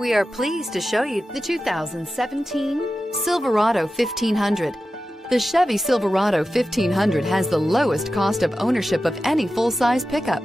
We are pleased to show you the 2017 Silverado 1500. The Chevy Silverado 1500 has the lowest cost of ownership of any full-size pickup.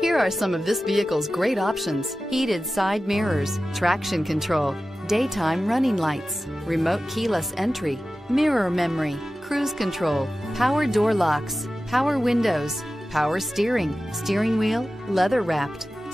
Here are some of this vehicle's great options. Heated side mirrors, traction control, daytime running lights, remote keyless entry, mirror memory, cruise control, power door locks, power windows, power steering, steering wheel, leather wrapped,